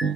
Yeah.